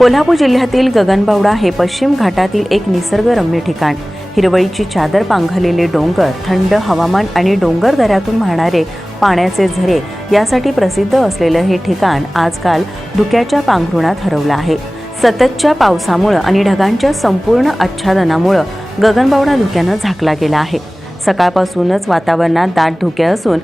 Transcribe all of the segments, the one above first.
कोल्हापूर जिल्ह्यातील गगनबावडा हे पश्चिम घाटातील एक निसर्गरम्य ठिकाण. हिरवळीची चादर पांघरलेले डोंगर थंड हवामान आणि डोंगर दऱ्यातून वाहणारे पाण्याचे झरे यासाठी प्रसिद्ध असलेलं हे ठिकाण आजकाल धुक्याच्या पांघरुणात हरवलं आहे. सततच्या पावसामुळं आणि ढगांच्या संपूर्ण आच्छादनामुळं गगनबावडा धुक्यानं झाकला गेला आहे. सकाळपासूनच वातावरणात दाट धुके असून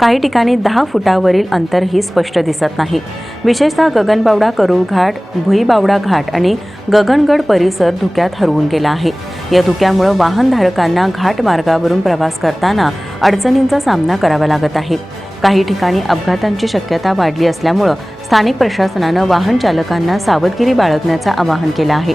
काही ठिकाणी दहा फुटावरील अंतरही स्पष्ट दिसत नाही. विशेषतः गगनबावडा करूळ घाट भुईबावडा घाट आणि गगनगड परिसर धुक्यात हरवून गेला आहे. या धुक्यामुळं वाहनधारकांना घाट मार्गावरून प्रवास करताना अडचणींचा सामना करावा लागत आहे. काही ठिकाणी अपघातांची शक्यता वाढली असल्यामुळं स्थानिक प्रशासनानं वाहन चालकांना सावधगिरी बाळगण्याचं आवाहन केलं आहे.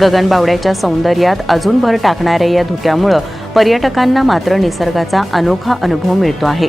गगनबावड्याच्या सौंदर्यात अजून भर टाकणाऱ्या या धुक्यामुळं पर्यटकांना मात्र निसर्गाचा अनोखा अनुभव मिळतो आहे.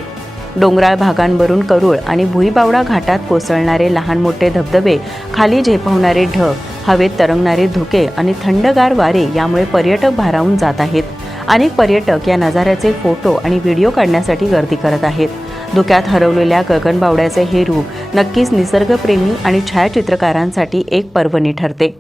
डोंगराळ भागांवरून करूळ आणि भुईबावडा घाटात कोसळणारे लहान मोठे धबधबे खाली झेपवणारे ढग हवेत तरंगणारे धुके आणि थंडगार वारे यामुळे पर्यटक भारावून जात आहेत. अनेक पर्यटक या नजाऱ्याचे फोटो आणि व्हिडिओ काढण्यासाठी गर्दी करत आहेत. धुक्यात हरवलेल्या गगनबावड्याचे हे रूप नक्कीच निसर्गप्रेमी आणि छायाचित्रकारांसाठी एक पर्वणी ठरते.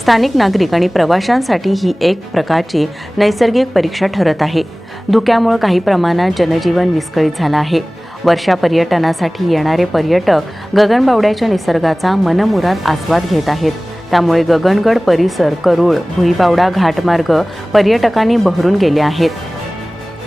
स्थानिक नागरिक आणि प्रवाशांसाठी ही एक प्रकारची नैसर्गिक परीक्षा ठरत आहे. धुक्यामुळे काही प्रमाणात जनजीवन विस्कळीत झालं आहे. वर्षा पर्यटनासाठी येणारे पर्यटक गगनबावड्याच्या निसर्गाचा मनमुराद आस्वाद घेत आहेत. त्यामुळे गगनगड परिसर करूळ भुईबावडा घाटमार्ग पर्यटकांनी बहरून गेले आहेत.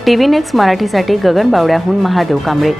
टी व्ही नेक्स्ट मराठीसाठी गगनबावड्याहून महादेव कांबळे.